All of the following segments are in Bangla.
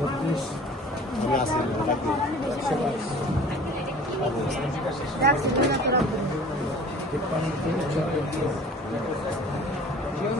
কাজে আমি আসছি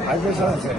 হাই প্রেশার আছে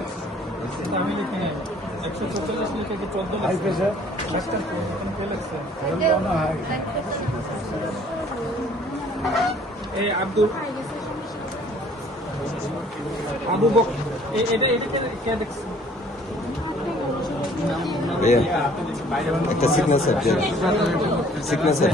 হাই প্রেশার না হাই এই আব্দুল। আবু বক এটা এটা কে- কে দেখছে একটা সিগনেচার সিগনেচার